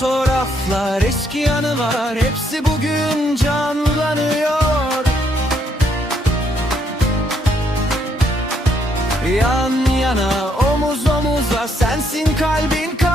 fotoğraflar, eski anılar Hepsi bugün canlanıyor. Yan yana, omuz omuza Sensin kalbin kahramanı